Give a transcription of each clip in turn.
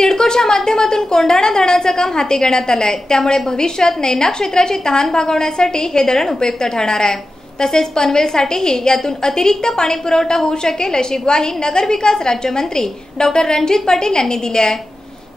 सिडकोच्या माध्यमातून कोंढाणा धरणाचं काम हाती घेण्यात आलंय. त्यामुळे भविष्यात नैना क्षेत्राची तहान भागवण्यासाठी हे धरण उपयुक्त ठरणार आहे. तसेच पनवेलसाठीही यातून अतिरिक्त पाणी पुरवठा होऊ शकेल अशी ग्वाही नगरविकास राज्यमंत्री डॉक्टर रणजित पाटील यांनी दिली आहे.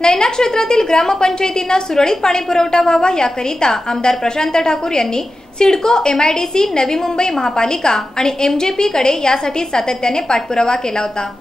नैना क्षेत्रातील ग्रामपंचायतींना सुरळीत पाणी पुरवठा व्हावा याकरिता आमदार प्रशांत ठाकूर यांनी सिडको एमआयडीसी नवी मुंबई महापालिका आणि एमजेपी कडे यासाठी सातत्याने पाठपुरावा केला होता.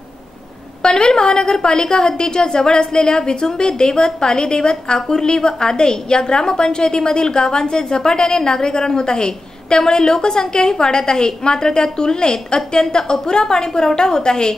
पनवेल महानगरपालिका हद्दीच्या जवळ असलेल्या विजुंबे देवत पालीदेवत आकुर्ली व आदई या ग्रामपंचायतीमधील गावांचे झपाट्याने नागरीकरण होत आहे. त्यामुळे लोकसंख्याही वाढत आहे. मात्र त्या तुलनेत अत्यंत अपुरा पाणी पुरवठा होत आहे.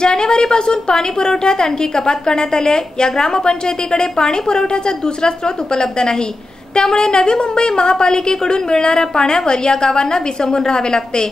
जानेवारी पासून पाणी पुरवठ्यात आणखी कपात करण्यात आली आहे. या ग्रामपंचायतीकडे पाणी पुरवठ्याचा दुसरा स्रोत उपलब्ध नाही. त्यामुळे नवी मुंबई महापालिकेकडून मिळणाऱ्या पाण्यावर या गावांना विसंबून राहावे लागते.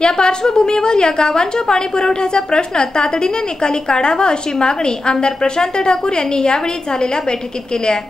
या पार्श्वभूमीवर या गावांच्या पाणी पुरवठ्याचा प्रश्न तातडीने निकाली काढावा अशी मागणी आमदार प्रशांत ठाकूर यांनी यावेळी झालेल्या बैठकीत केली आहे.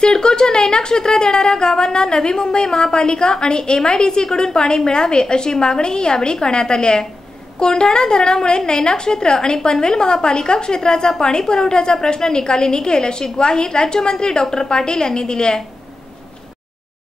सिडकोच्या नैना क्षेत्रात येणाऱ्या गावांना नवी मुंबई महापालिका आणि एमआयडीसी कडून पाणी मिळावे अशी मागणीही यावेळी करण्यात आली आहे. कोंढाणा धरणामुळे नैना क्षेत्र आणि पनवेल महापालिका क्षेत्राचा पाणी पुरवठ्याचा प्रश्न निकाली निघेल अशी ग्वाही राज्यमंत्री डॉक्टर पाटील यांनी दिली आहे.